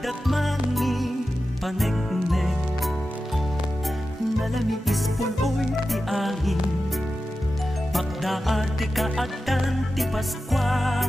Sinagdat mangi paneknek Nalami ispuloy ti angin Pagdaar ti kaatan ti Paskwa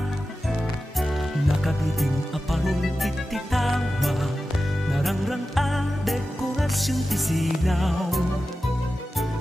Nakabiting aparol iti tawa Narangrang a dekorasyon ti silaw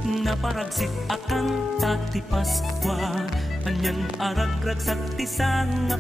Naparagsit akan tati Paskwa. Anyan aragrag sa tisang nga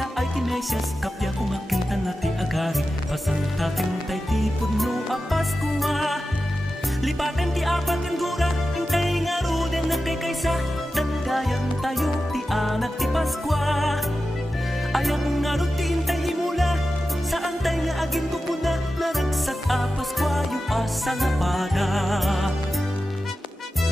iya ay tinesias Kapya kumakinta na ti agari. Pasantatin tay ti puno a Paskwa Lipaten ti apat yung gura Intay nga ruden na kay kaysa Dandayan tayo ti anak ti Paskwa Ayaw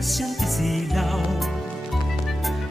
dekorasyon ti silaw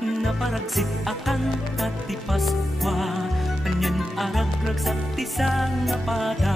Naparagsit akan tati Paskwa Anyan aragrag sa tisang nga pada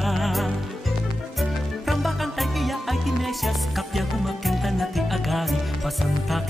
Rambakan tay iya ay tinesias Kapya kumakenta na ti agari. Pasantakin